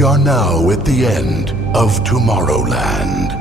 We are now at the end of Tomorrowland.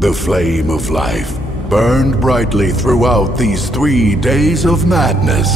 The flame of life burned brightly throughout these three days of madness.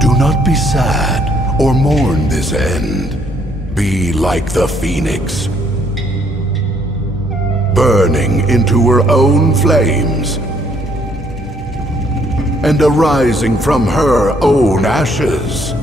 Do not be sad or mourn this end. Be like the phoenix, burning into her own flames and arising from her own ashes,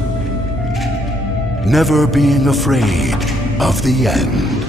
never being afraid of the end.